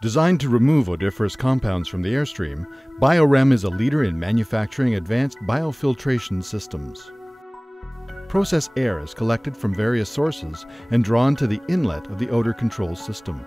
Designed to remove odoriferous compounds from the airstream, BioRem is a leader in manufacturing advanced biofiltration systems. Process air is collected from various sources and drawn to the inlet of the odor control system.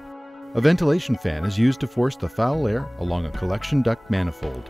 A ventilation fan is used to force the foul air along a collection duct manifold.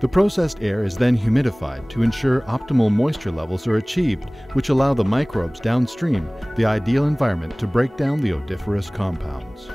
The processed air is then humidified to ensure optimal moisture levels are achieved, which allow the microbes downstream the ideal environment to break down the odoriferous compounds.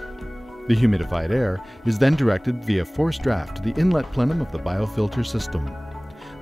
The humidified air is then directed via force draft to the inlet plenum of the biofilter system.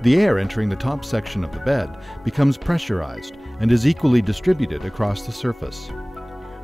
The air entering the top section of the bed becomes pressurized and is equally distributed across the surface.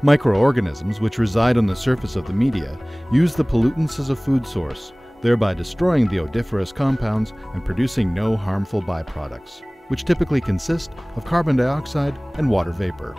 Microorganisms which reside on the surface of the media use the pollutants as a food source, thereby destroying the odoriferous compounds and producing no harmful byproducts, which typically consist of carbon dioxide and water vapor.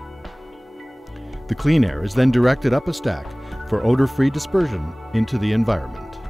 The clean air is then directed up a stack for odor-free dispersion into the environment.